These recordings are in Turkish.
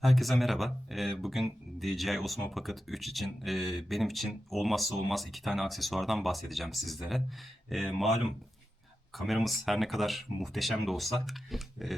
Herkese merhaba. Ee, Bugün DJI Osmo Pocket 3 için e, benim için olmazsa olmaz iki tane aksesuardan bahsedeceğim sizlere. E, Malum kameramız her ne kadar muhteşem de olsa e,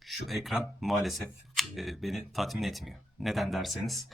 şu ekran maalesef e, beni tatmin etmiyor. Neden derseniz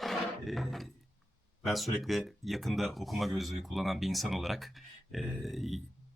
ben sürekli yakında okuma gözlüğü kullanan bir insan olarak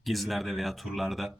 gezilerde veya turlarda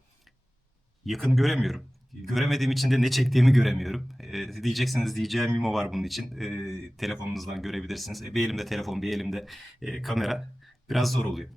yakın göremiyorum. Göremediğim için de ne çektiğimi göremiyorum. Ee, diyeceksiniz DJI Mimo var bunun için. Ee, telefonunuzdan görebilirsiniz. E, bir elimde telefon, bir elimde e, kamera. Biraz zor oluyor.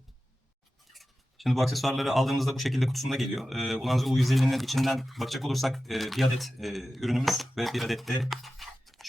Şimdi bu aksesuarları aldığımızda bu şekilde kutusunda geliyor. Ee, Ulanzi U150'nin içinden bakacak olursak e, bir adet e, ürünümüz ve bir adet de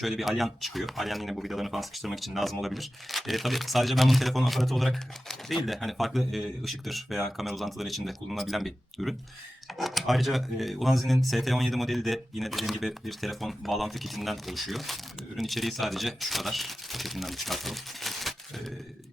şöyle bir alyan çıkıyor. Alyan yine bu vidalarını falan sıkıştırmak için lazım olabilir. E, tabii sadece ben bunu telefon aparatı olarak değil de hani farklı e, ışıktır veya kamera uzantıları için de kullanılabilen bir ürün. Ayrıca e, Ulanzi'nin ST17 modeli de yine dediğim gibi bir telefon bağlantı kitinden oluşuyor. Ürün içeriği sadece şu kadar paketinden çıkartalım. E,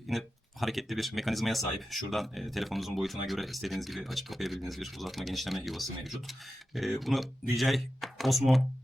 yine hareketli bir mekanizmaya sahip. Şuradan e, telefonunuzun boyutuna göre istediğiniz gibi açıp kapayabildiğiniz bir uzatma genişleme yuvası mevcut. E, bunu DJI Osmo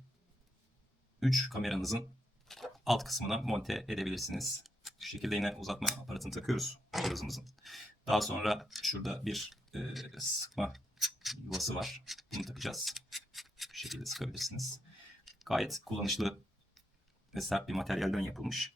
3 kameranızın alt kısmına monte edebilirsiniz. Şu şekilde yine uzatma aparatını takıyoruz cihazımızın. Daha sonra şurada bir e, sıkma yuvası var. Bunu takacağız. Bu şekilde sıkabilirsiniz. Gayet kullanışlı ve sert bir materyalden yapılmış.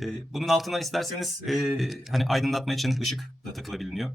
E, bunun altına isterseniz e, hani aydınlatma için ışık da takılabiliyor.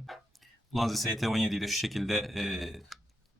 Ulanzi ST17'yi de şu şekilde e,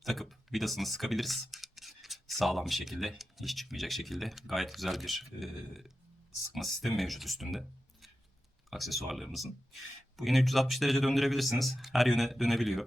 takıp vidasını sıkabiliriz. Sağlam bir şekilde, hiç çıkmayacak şekilde gayet güzel bir e, sıkma sistemi mevcut üstünde aksesuarlarımızın. Bu yine 360 derece döndürebilirsiniz. Her yöne dönebiliyor.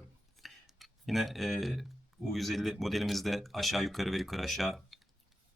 Yine e, U150 modelimizde aşağı yukarı ve yukarı aşağı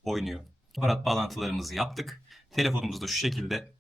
oynuyor. Aparat bağlantılarımızı yaptık. Telefonumuz da şu şekilde.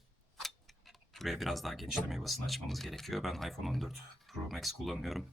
Buraya biraz daha genişleme yuvasını açmamız gerekiyor. Ben iPhone 14 Pro Max kullanıyorum.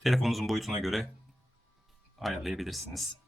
Telefonunuzun boyutuna göre ayarlayabilirsiniz.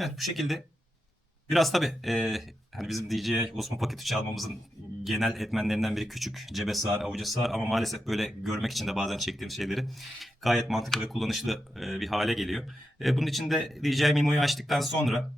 Evet bu şekilde biraz tabii e, hani bizim DJI Osmo Pocket 3 almamızın genel etmenlerinden biri küçük, cebe sığar, avuca sığar ama maalesef böyle görmek için de bazen çektiğim şeyleri gayet mantıklı ve kullanışlı e, bir hale geliyor. E, bunun için de DJI Mimo'yu açtıktan sonra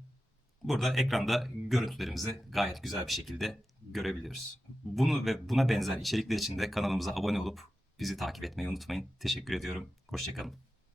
burada ekranda görüntülerimizi gayet güzel bir şekilde görebiliyoruz. Bunu ve buna benzer içerikler için de kanalımıza abone olup bizi takip etmeyi unutmayın. Teşekkür ediyorum. Hoşçakalın.